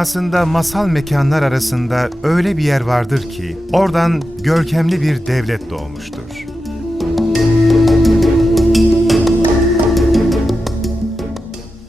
Dünyasında masal mekanlar arasında öyle bir yer vardır ki oradan görkemli bir devlet doğmuştur.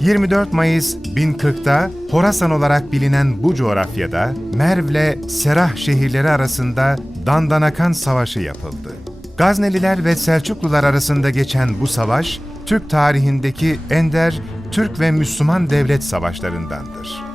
...24 Mayıs 1040'da Horasan olarak bilinen bu coğrafyada Merv'le Serah şehirleri arasında Dandanakan Savaşı yapıldı. Gazneliler ve Selçuklular arasında geçen bu savaş, Türk tarihindeki ender Türk ve Müslüman devlet savaşlarındandır.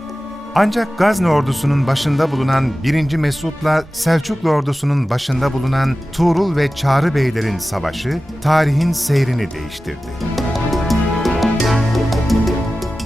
Ancak Gazne ordusunun başında bulunan 1. Mesud'la Selçuklu ordusunun başında bulunan Tuğrul ve Çağrı Beylerin savaşı tarihin seyrini değiştirdi.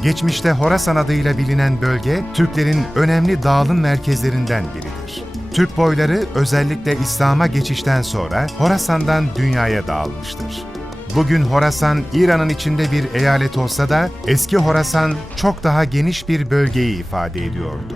Geçmişte Horasan adıyla bilinen bölge, Türklerin önemli dağılım merkezlerinden biridir. Türk boyları özellikle İslam'a geçişten sonra Horasan'dan dünyaya dağılmıştır. Bugün Horasan, İran'ın içinde bir eyalet olsa da eski Horasan çok daha geniş bir bölgeyi ifade ediyordu.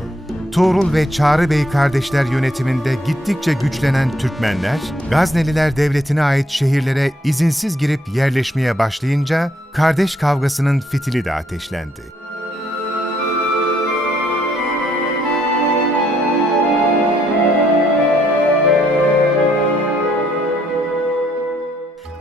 Tuğrul ve Çağrı Bey kardeşler yönetiminde gittikçe güçlenen Türkmenler, Gazneliler Devleti'ne ait şehirlere izinsiz girip yerleşmeye başlayınca kardeş kavgasının fitili de ateşlendi.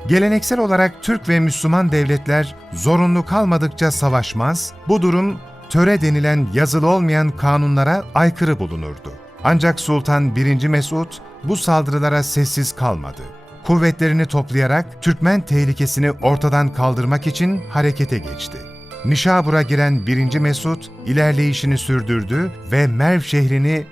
Geleneksel olarak Türk ve Müslüman devletler zorunlu kalmadıkça savaşmaz, bu durum töre denilen yazılı olmayan kanunlara aykırı bulunurdu. Ancak Sultan 1. Mesud bu saldırılara sessiz kalmadı. Kuvvetlerini toplayarak Türkmen tehlikesini ortadan kaldırmak için harekete geçti. Nişabur'a giren 1. Mesud ilerleyişini sürdürdü ve Merv şehrini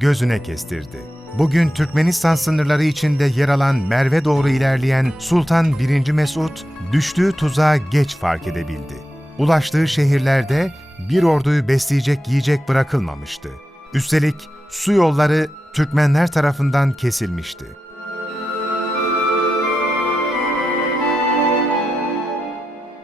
gözüne kestirdi. Bugün Türkmenistan sınırları içinde yer alan Merve doğru ilerleyen Sultan 1. Mesud, düştüğü tuzağı geç fark edebildi. Ulaştığı şehirlerde bir orduyu besleyecek yiyecek bırakılmamıştı. Üstelik su yolları Türkmenler tarafından kesilmişti.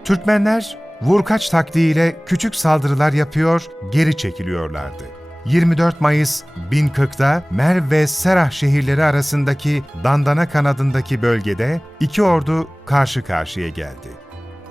Türkmenler vurkaç taktiğiyle küçük saldırılar yapıyor, geri çekiliyorlardı. 24 Mayıs 1040'da Merv ve Serah şehirleri arasındaki Dandana kanadındaki bölgede iki ordu karşı karşıya geldi.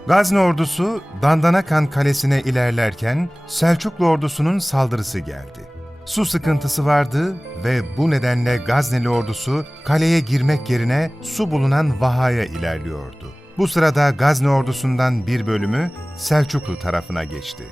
Gazne ordusu Dandanakan kalesine ilerlerken Selçuklu ordusunun saldırısı geldi. Su sıkıntısı vardı ve bu nedenle Gazneli ordusu kaleye girmek yerine su bulunan Vaha'ya ilerliyordu. Bu sırada Gazne ordusundan bir bölümü Selçuklu tarafına geçti.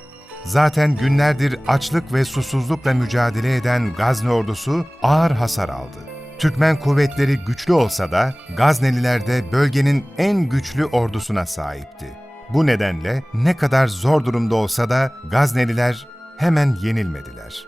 Zaten günlerdir açlık ve susuzlukla mücadele eden Gazne ordusu ağır hasar aldı. Türkmen kuvvetleri güçlü olsa da Gazneliler de bölgenin en güçlü ordusuna sahipti. Bu nedenle ne kadar zor durumda olsa da Gazneliler hemen yenilmediler.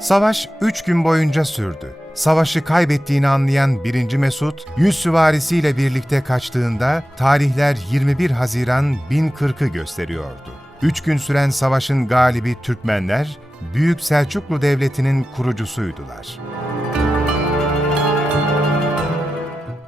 Savaş üç gün boyunca sürdü. Savaşı kaybettiğini anlayan 1. Mesut, yüz süvarisiyle birlikte kaçtığında tarihler 21 Haziran 1040'ı gösteriyordu. Üç gün süren savaşın galibi Türkmenler, Büyük Selçuklu Devleti'nin kurucusuydular.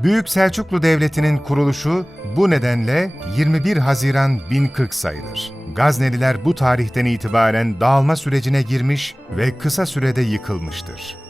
Büyük Selçuklu Devleti'nin kuruluşu bu nedenle 21 Haziran 1040 sayılır. Gazneliler bu tarihten itibaren dağılma sürecine girmiş ve kısa sürede yıkılmıştır.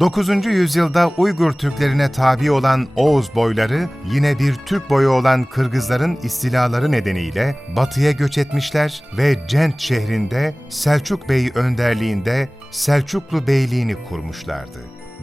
9. yüzyılda Uygur Türklerine tabi olan Oğuz boyları yine bir Türk boyu olan Kırgızların istilaları nedeniyle batıya göç etmişler ve Cent şehrinde Selçuk Bey önderliğinde Selçuklu Beyliğini kurmuşlardı.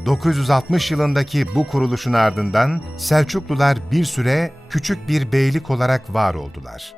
960 yılındaki bu kuruluşun ardından Selçuklular bir süre küçük bir beylik olarak var oldular.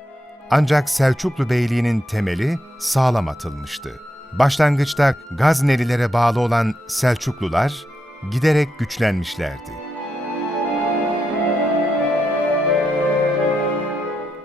Ancak Selçuklu Beyliği'nin temeli sağlam atılmıştı. Başlangıçta Gaznelilere bağlı olan Selçuklular giderek güçlenmişlerdi.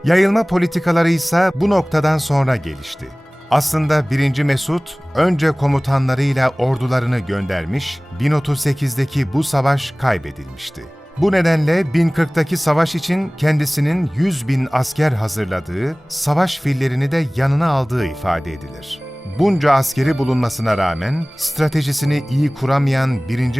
Yayılma politikaları ise bu noktadan sonra gelişti. Aslında 1. Mesut önce komutanlarıyla ordularını göndermiş, 1038'deki bu savaş kaybedilmişti. Bu nedenle 1040'taki savaş için kendisinin 100 bin asker hazırladığı, savaş fillerini de yanına aldığı ifade edilir. Bunca askeri bulunmasına rağmen stratejisini iyi kuramayan 1.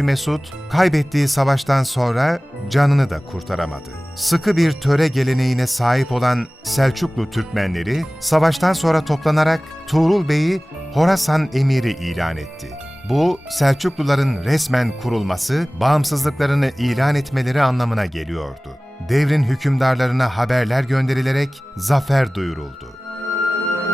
Mesut, kaybettiği savaştan sonra canını da kurtaramadı. Sıkı bir töre geleneğine sahip olan Selçuklu Türkmenleri, savaştan sonra toplanarak Tuğrul Bey'i Horasan emiri ilan etti. Bu, Selçukluların resmen kurulması, bağımsızlıklarını ilan etmeleri anlamına geliyordu. Devrin hükümdarlarına haberler gönderilerek zafer duyuruldu.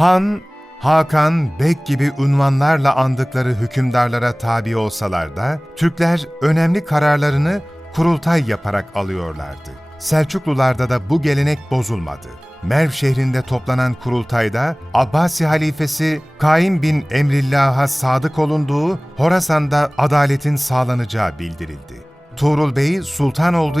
Han, Hakan, Bek gibi unvanlarla andıkları hükümdarlara tabi olsalar da, Türkler önemli kararlarını kurultay yaparak alıyorlardı. Selçuklularda da bu gelenek bozulmadı. Merv şehrinde toplanan kurultayda Abbasi halifesi Kaim bin Emrillah'a sadık olunduğu, Horasan'da adaletin sağlanacağı bildirildi. Tuğrul Bey sultan olduğu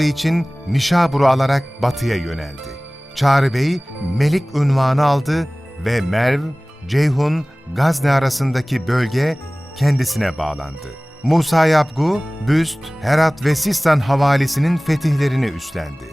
için Nişabur'u alarak batıya yöneldi. Çağrı Bey Melik unvanı aldı ve Merv, Ceyhun, Gazne arasındaki bölge kendisine bağlandı. Musa Yapgu, Büst, Herat ve Sistan havalisinin fetihlerini üstlendi.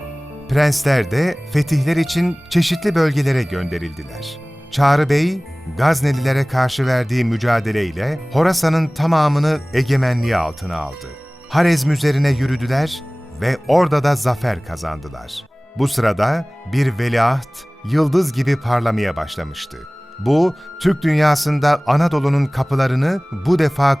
Prensler de fetihler için çeşitli bölgelere gönderildiler. Çağrı Bey, Gaznelilere karşı verdiği mücadeleyle Horasan'ın tamamını egemenliği altına aldı. Harezm üzerine yürüdüler ve orada da zafer kazandılar. Bu sırada bir veliaht, yıldız gibi parlamaya başlamıştı. Bu, Türk dünyasında Anadolu'nun kapılarını bu defa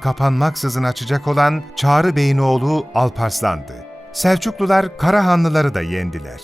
kapanmaksızın açacak olan Çağrı Bey'in oğlu Alparslan'dı. Selçuklular Karahanlıları da yendiler.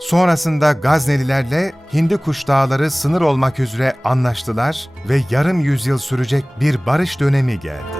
Sonrasında Gaznelilerle Hindikuş Dağları sınır olmak üzere anlaştılar ve yarım yüzyıl sürecek bir barış dönemi geldi.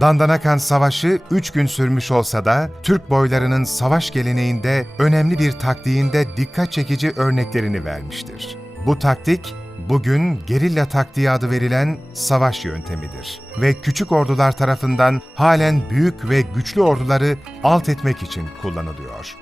Dandanakan Savaşı üç gün sürmüş olsa da Türk boylarının savaş geleneğinde önemli bir taktiğinde dikkat çekici örneklerini vermiştir. Bu taktik, bugün gerilla taktiği adı verilen savaş yöntemidir ve küçük ordular tarafından halen büyük ve güçlü orduları alt etmek için kullanılıyor.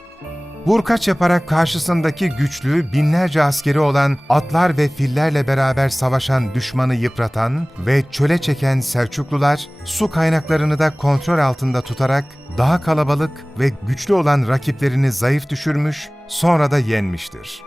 Vurkaç yaparak karşısındaki güçlü, binlerce askeri olan atlar ve fillerle beraber savaşan düşmanı yıpratan ve çöle çeken Selçuklular, su kaynaklarını da kontrol altında tutarak daha kalabalık ve güçlü olan rakiplerini zayıf düşürmüş, sonra da yenmiştir.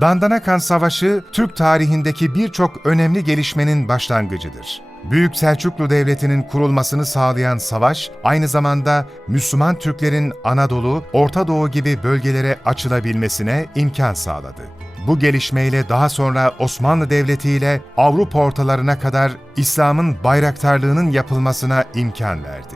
Dandanakan Savaşı, Türk tarihindeki birçok önemli gelişmenin başlangıcıdır. Büyük Selçuklu Devleti'nin kurulmasını sağlayan savaş, aynı zamanda Müslüman Türklerin Anadolu, Orta Doğu gibi bölgelere açılabilmesine imkan sağladı. Bu gelişmeyle daha sonra Osmanlı Devleti ile Avrupa ortalarına kadar İslam'ın bayraktarlığının yapılmasına imkan verdi.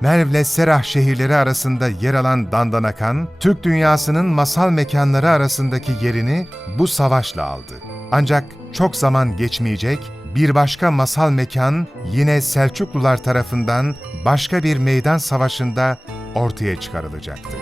Merv ile Serah şehirleri arasında yer alan Dandanakan, Türk dünyasının masal mekanları arasındaki yerini bu savaşla aldı. Ancak çok zaman geçmeyecek, bir başka masal mekan yine Selçuklular tarafından başka bir meydan savaşında ortaya çıkarılacaktı.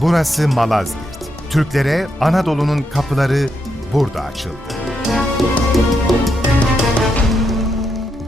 Burası Malazgirt. Türklere Anadolu'nun kapıları burada açıldı.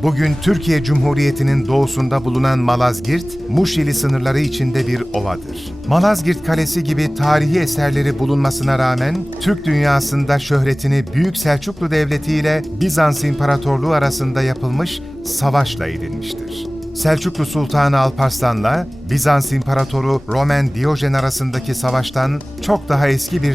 Bugün Türkiye Cumhuriyeti'nin doğusunda bulunan Malazgirt, Muş ili sınırları içinde bir ovadır. Malazgirt Kalesi gibi tarihi eserleri bulunmasına rağmen Türk dünyasında şöhretini Büyük Selçuklu Devleti ile Bizans İmparatorluğu arasında yapılmış savaşla edinmiştir. Selçuklu Sultanı Alparslan'la Bizans İmparatoru Roman Diyojen arasındaki savaştan çok daha eski bir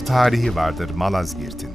tarihi vardır Malazgirt'in.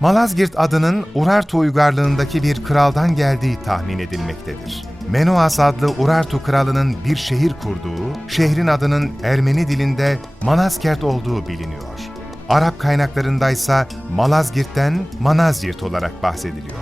Malazgirt adının Urartu uygarlığındaki bir kraldan geldiği tahmin edilmektedir. Menoas adlı Urartu kralının bir şehir kurduğu, şehrin adının Ermeni dilinde Manazkert olduğu biliniyor. Arap kaynaklarındaysa Malazgirt'ten Manazgirt olarak bahsediliyor.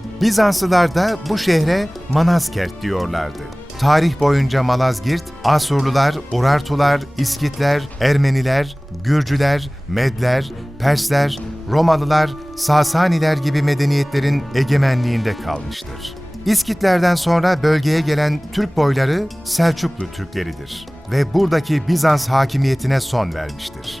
Bizanslılar da bu şehre Manazkert diyorlardı. Tarih boyunca Malazgirt, Asurlular, Urartular, İskitler, Ermeniler, Gürcüler, Medler, Persler, Romalılar, Sasaniler gibi medeniyetlerin egemenliğinde kalmıştır. İskitlerden sonra bölgeye gelen Türk boyları Selçuklu Türkleridir ve buradaki Bizans hakimiyetine son vermiştir.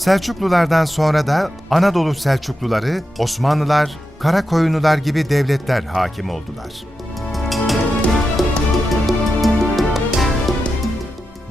Selçuklulardan sonra da Anadolu Selçukluları, Osmanlılar, Karakoyunlular gibi devletler hakim oldular.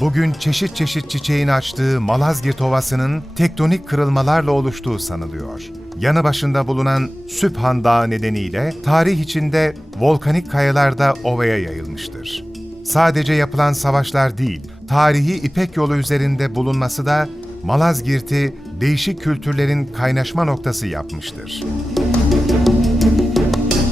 bugün çeşit çeşit çiçeğin açtığı Malazgirt Ovası'nın tektonik kırılmalarla oluştuğu sanılıyor. Yanı başında bulunan Sübhan Dağı nedeniyle tarih içinde volkanik kayalar da ovaya yayılmıştır. Sadece yapılan savaşlar değil, tarihi İpek yolu üzerinde bulunması da Malazgirt'i değişik kültürlerin kaynaşma noktası yapmıştır.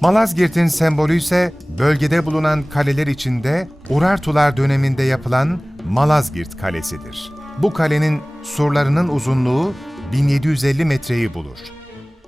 Malazgirt'in sembolü ise bölgede bulunan kaleler içinde Urartular döneminde yapılan Malazgirt Kalesi'dir. Bu kalenin surlarının uzunluğu 1750 metreyi bulur.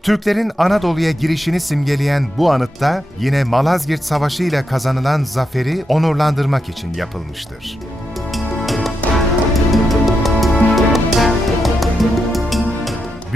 Türklerin Anadolu'ya girişini simgeleyen bu anıtta yine Malazgirt Savaşı ile kazanılan zaferi onurlandırmak için yapılmıştır.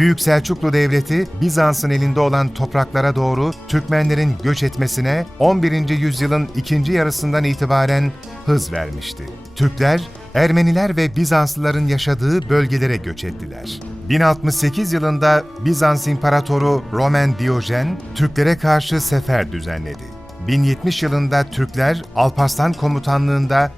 Büyük Selçuklu Devleti, Bizans'ın elinde olan topraklara doğru Türkmenlerin göç etmesine 11. yüzyılın ikinci yarısından itibaren hız vermişti. Türkler, Ermeniler ve Bizanslıların yaşadığı bölgelere göç ettiler. 1068 yılında Bizans İmparatoru Roman Diyojen, Türklere karşı sefer düzenledi. 1070 yılında Türkler Alparslan komutanlığında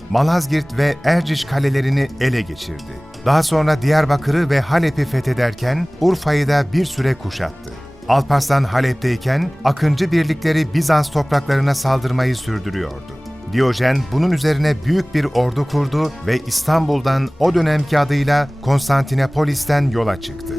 Malazgirt ve Erciş kalelerini ele geçirdi. Daha sonra Diyarbakır'ı ve Halep'i fethederken Urfa'yı da bir süre kuşattı. Alparslan Halep'teyken Akıncı birlikleri Bizans topraklarına saldırmayı sürdürüyordu. Diyojen bunun üzerine büyük bir ordu kurdu ve İstanbul'dan o dönemki adıyla Konstantinopolis'ten yola çıktı.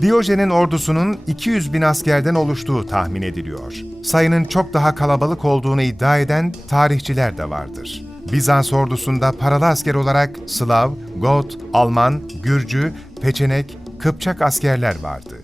Diyojen'in ordusunun 200 bin askerden oluştuğu tahmin ediliyor. Sayının çok daha kalabalık olduğunu iddia eden tarihçiler de vardır. Bizans ordusunda paralı asker olarak Slav, Got, Alman, Gürcü, Peçenek, Kıpçak askerler vardı.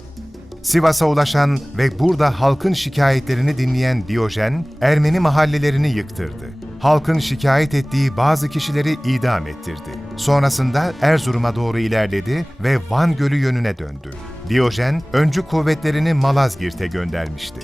Sivas'a ulaşan ve burada halkın şikayetlerini dinleyen Diyojen, Ermeni mahallelerini yıktırdı. Halkın şikayet ettiği bazı kişileri idam ettirdi. Sonrasında Erzurum'a doğru ilerledi ve Van Gölü yönüne döndü. Diyojen, öncü kuvvetlerini Malazgirt'e göndermişti.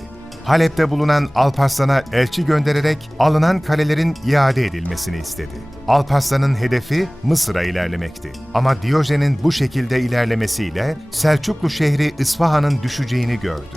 Halep'te bulunan Alparslan'a elçi göndererek alınan kalelerin iade edilmesini istedi. Alparslan'ın hedefi Mısır'a ilerlemekti. Ama Diyojen'in bu şekilde ilerlemesiyle Selçuklu şehri İsfahan'ın düşeceğini gördü.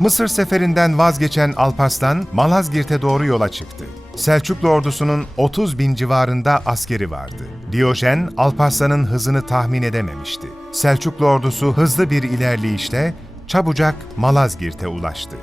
Mısır seferinden vazgeçen Alparslan, Malazgirt'e doğru yola çıktı. Selçuklu ordusunun 30 bin civarında askeri vardı. Diyojen, Alparslan'ın hızını tahmin edememişti. Selçuklu ordusu hızlı bir ilerleyişle çabucak Malazgirt'e ulaştı.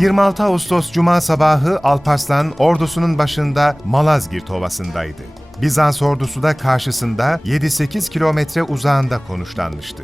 26 Ağustos Cuma sabahı Alparslan ordusunun başında Malazgirt Ovası'ndaydı. Bizans ordusu da karşısında 7-8 kilometre uzağında konuşlanmıştı.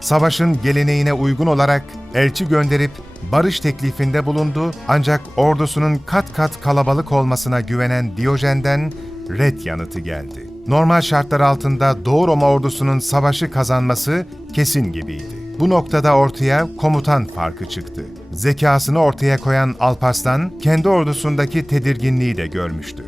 Savaşın geleneğine uygun olarak elçi gönderip barış teklifinde bulundu ancak ordusunun kat kat kalabalık olmasına güvenen Diyojen'den red yanıtı geldi. Normal şartlar altında Doğu Roma ordusunun savaşı kazanması kesin gibiydi. Bu noktada ortaya komutan farkı çıktı. Zekasını ortaya koyan Alparslan, kendi ordusundaki tedirginliği de görmüştü.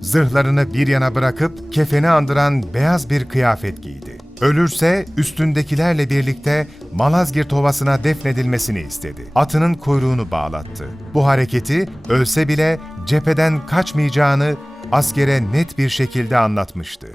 Zırhlarını bir yana bırakıp kefeni andıran beyaz bir kıyafet giydi. Ölürse üstündekilerle birlikte Malazgirt Ovası'na defnedilmesini istedi. Atının kuyruğunu bağlattı. Bu hareketi ölse bile cepheden kaçmayacağını askere net bir şekilde anlatmıştı.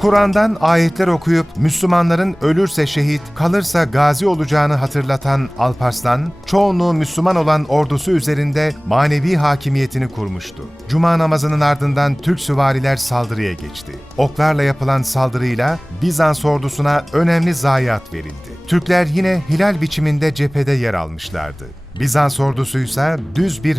Kur'an'dan ayetler okuyup Müslümanların ölürse şehit, kalırsa gazi olacağını hatırlatan Alparslan, çoğunluğu Müslüman olan ordusu üzerinde manevi hakimiyetini kurmuştu. Cuma namazının ardından Türk süvariler saldırıya geçti. Oklarla yapılan saldırıyla Bizans ordusuna önemli zayiat verildi. Türkler yine hilal biçiminde cephede yer almışlardı. Bizans ordusuysa düz bir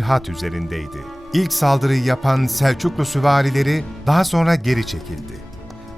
hat üzerindeydi. İlk saldırıyı yapan Selçuklu süvarileri daha sonra geri çekildi.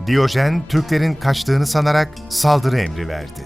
Diyojen, Türklerin kaçtığını sanarak saldırı emri verdi.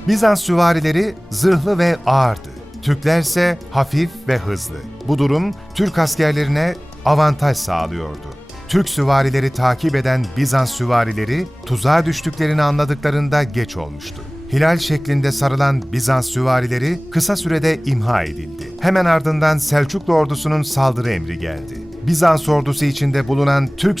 Bizans süvarileri zırhlı ve ağırdı. Türkler ise hafif ve hızlı. Bu durum Türk askerlerine avantaj sağlıyordu. Türk süvarileri takip eden Bizans süvarileri tuzağa düştüklerini anladıklarında geç olmuştu. Hilal şeklinde sarılan Bizans süvarileri kısa sürede imha edildi. Hemen ardından Selçuklu ordusunun saldırı emri geldi. Bizans ordusu içinde bulunan Türk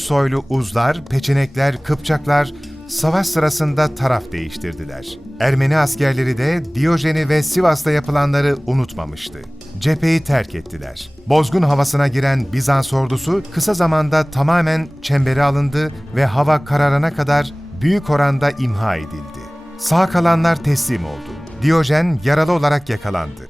soylu uzlar, peçenekler, kıpçaklar savaş sırasında taraf değiştirdiler. Ermeni askerleri de Diyojen'i ve Sivas'ta yapılanları unutmamıştı. cepheyi terk ettiler. Bozgun havasına giren Bizans ordusu kısa zamanda tamamen çembere alındı ve hava kararana kadar büyük oranda imha edildi. Sağ kalanlar teslim oldu. Diyojen yaralı olarak yakalandı.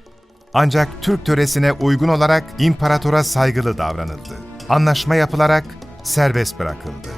Ancak Türk töresine uygun olarak imparatora saygılı davranıldı. Anlaşma yapılarak serbest bırakıldı.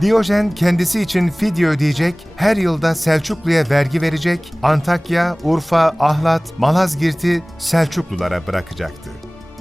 Diyojen kendisi için fidye ödeyecek, her yılda Selçuklu'ya vergi verecek, Antakya, Urfa, Ahlat, Malazgirt'i Selçuklulara bırakacaktı.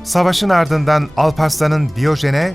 Savaşın ardından Alparslan'ın Diyojen'e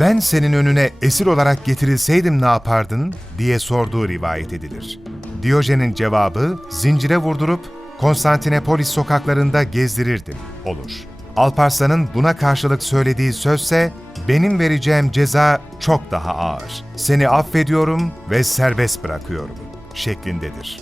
ben senin önüne esir olarak getirilseydim ne yapardın diye sorduğu rivayet edilir. Diyojen'in cevabı zincire vurdurup Konstantinopolis sokaklarında gezdirirdim olur. Alparslan'ın buna karşılık söylediği sözse benim vereceğim ceza çok daha ağır. Seni affediyorum ve serbest bırakıyorum şeklindedir.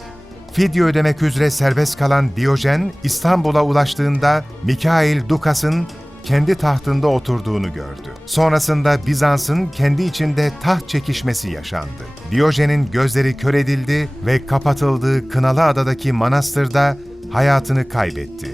Fidye ödemek üzere serbest kalan Diyojen, İstanbul'a ulaştığında Mikail Dukas'ın kendi tahtında oturduğunu gördü. Sonrasında Bizans'ın kendi içinde taht çekişmesi yaşandı. Diyojen'in gözleri kör edildi ve kapatıldığı Kınalı Adadaki manastırda hayatını kaybetti.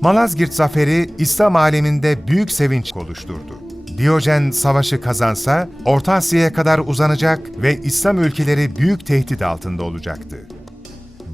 Malazgirt zaferi İslam aleminde büyük sevinç oluşturdu. Diyojen savaşı kazansa Orta Asya'ya kadar uzanacak ve İslam ülkeleri büyük tehdit altında olacaktı.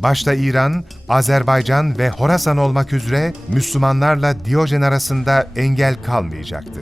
Başta İran, Azerbaycan ve Horasan olmak üzere Müslümanlarla Diyojen arasında engel kalmayacaktı.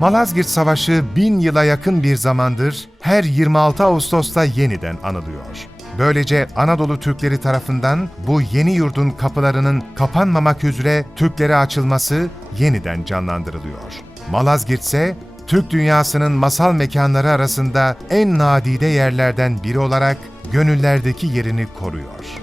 Malazgirt Savaşı bin yıla yakın bir zamandır her 26 Ağustos'ta yeniden anılıyor. Böylece Anadolu Türkleri tarafından bu yeni yurdun kapılarının kapanmamak üzere Türklere açılması yeniden canlandırılıyor. Malazgirt ise Türk dünyasının masal mekanları arasında en nadide yerlerden biri olarak gönüllerdeki yerini koruyor.